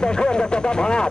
แต่เคลื่อนจะจะพาด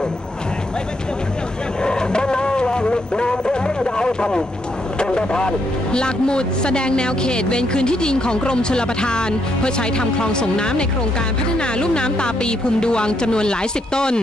ถ้านายว่าน้ำท่วมมันจะเอาทำเป็นประธาน หลักหมุดแสดงแนวเขตเวรคืนที่ดินของกรมชลประทาน เพื่อใช้ทำคลองส่งน้ำในโครงการพัฒนาลุ่มน้ำตาปีภูมิดวงจำนวนหลายสิบต้น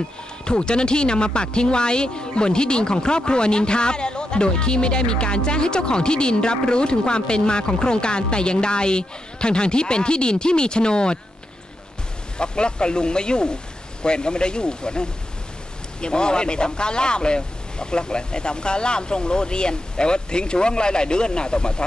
ถูกเจ้าหน้าที่นำมาปักทิ้งไว้ บนที่ดินของครอบครัวนินทัพโดยที่ไม่ได้มีการแจ้งให้เจ้าของที่ดินรับรู้ถึงความเป็นมาของโครงการแต่อย่างใดทั้งๆที่เป็นที่ดินที่มีโฉนดปักลักกับลุงไม่อยู่ แควนก็ไม่ได้อยู่ก่อนนะอย่าบอกว่าไปทำข้าวล่ามปักแล้วปักลักเลยไปทำข้าวล่ามส่งโรงเรียน แต่ว่าทิ้งช่วงหลายๆเดือนนะต้องมาท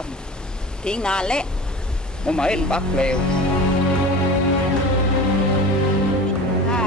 ทิ้งนานแล้วำผมหมายเห็นปักแล้วถ้า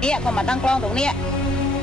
เนี่ยก็มาตั้งกล้องตรงเนี้ย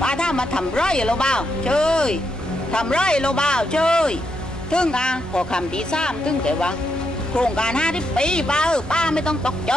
ป้าถ้ามาทำไร่โลบ้าวเชยทำไร่โลบ้าวเชยถึงอะพอคำที่สามถึงแต่ว่าโครงการห้าที่ปีป้าเออป้าไม่ต้องตกใจ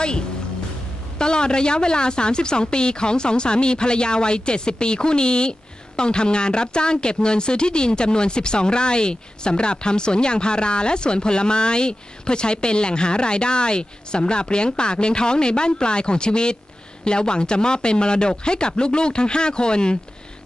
ตลอดระยะเวลา 32 ปีของสองสามีภรรยาวัย 70 ปีคู่นี้ ต้องทำงานรับจ้างเก็บเงินซื้อที่ดินจำนวน 12 ไร่สำหรับทำสวนยางพาราและสวนผลไม้ เพื่อใช้เป็นแหล่งหารายได้สำหรับเลี้ยงปากเลี้ยงท้องในบ้านปลายของชีวิต แล้วหวังจะมอบเป็นมรดกให้กับลูกๆทั้ง 5 คน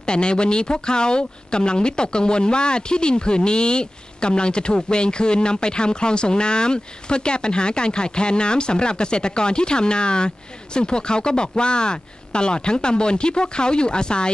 แต่ในวันนี้พวกเขากำลังวิตกกังวลว่าที่ดินผืนนี้กำลังจะถูกเวรคืนนำไปทำคลองส่งน้ำเพื่อแก้ปัญหาการขาดแคลนน้ำสำหรับเกษตรกรที่ทำนา ซึ่งพวกเขาก็บอกว่า ตลอดทั้งตำบลที่พวกเขาอยู่อาศัย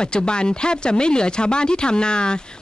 ปัจจุบันแทบจะไม่เหลือชาวบ้านที่ทำนา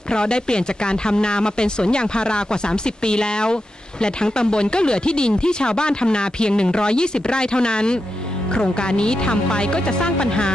เพราะได้เปลี่ยนจากการทำนามาเป็นสวนยางพารากว่า 30 ปีแล้ว และทั้งตำบลก็เหลือที่ดินที่ชาวบ้านทำนาเพียง 120 ไร่เท่านั้น โครงการนี้ทำไปก็จะสร้างปัญหา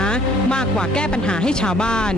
มากกว่าแก้ปัญหาให้ชาวบ้าน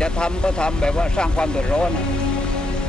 จะทำก็ทำแบบว่าสร้างความเดือดร้อน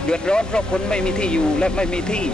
เดือดร้อนเพราะคนไม่มีที่อยู่และไม่มีที่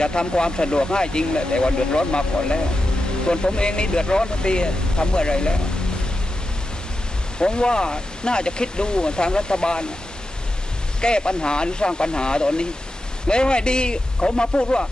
จะทำความสะดวกให้จริงแหละแต่ว่าเดือดร้อนมาก่อนแล้ว ส่วนผมเองนี่เดือดร้อนทันทีทำเมื่อไรแล้ว ผมว่าน่าจะคิดดูทางรัฐบาล แก้ปัญหาหรือสร้างปัญหาตอนนี้แล้วให้ดีเขามาพูดว่า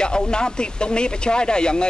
จะเอาน้ำที่ตรงนี้ไปใช้ได้อย่างไง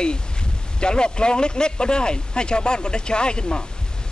จะลอกคลองเล็ก ๆ ก็ได้ ให้ชาวบ้านก็ได้ใช้ขึ้นมา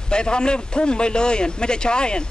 แต่ทำแล้วทุ่มไปเลยไม่ได้ใช้อะ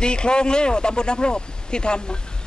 กี่คลองแล้วตำบลน้ำรอบที่ท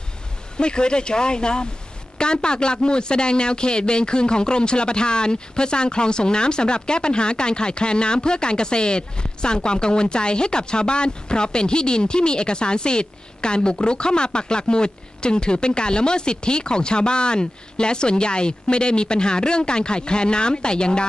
ำไม่เคยได้ใช้น้ำ การปักหลักหมุดแสดงแนวเขตเวรคืนของกรมชลประทาน เพื่อสร้างคลองส่งน้ำสำหรับแก้ปัญหาการขาดแคลนน้ำเพื่อการเกษตร สร้างความกังวลใจให้กับชาวบ้าน เพราะเป็นที่ดินที่มีเอกสารสิทธิ์ การบุกรุกเข้ามาปักหลักหมุด จึงถือเป็นการละเมิดสิทธิของชาวบ้าน และส่วนใหญ่ไม่ได้มีปัญหาเรื่องการขาดแคลนน้ำแต่อย่างใด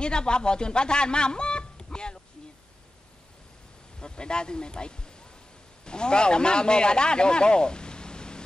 นี่ถ้าพอพอจุนประธานมาหมดเนี่ยรถเนี่ยรถไปได้ถึงไหนไปอ๋อก้าวแต่มัน้ำบ่เนี่ยบาดาลเดี๋ยวนะก็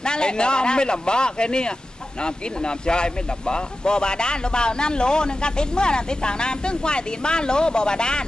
นั่นแหไอ้ละบ่บาดาลน้ำไม่ลำบากแค่เนี้ยน้ำกินน้ำใช้ไม่ลำบากบ่บาดาลหรือเปล่านั่นโลนึงก็ติดเมื่อน่ะติดต่างน้ำตึ้งควายตีนบ้านโลบ่บาดาล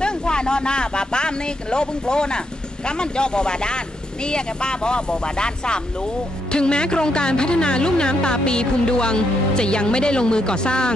ตึ้งควายนอนหน้าป่าป้ามนี่โลพึ่งโลน่ะก็มันจอบ่บาดาลนี่แกป้าบอกว่าบ่บาดาลสามรู ถึงแม้โครงการพัฒนาลุ่มน้ำตาปีภูมิดวง จะยังไม่ได้ลงมือก่อสร้าง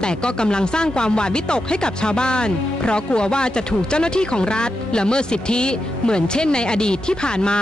แต่ก็กำลังสร้างความหวาดวิตกให้กับชาวบ้าน เพราะกลัวว่าจะถูกเจ้าหน้าที่ของรัฐละเมิดสิทธิเหมือนเช่นในอดีตที่ผ่านมา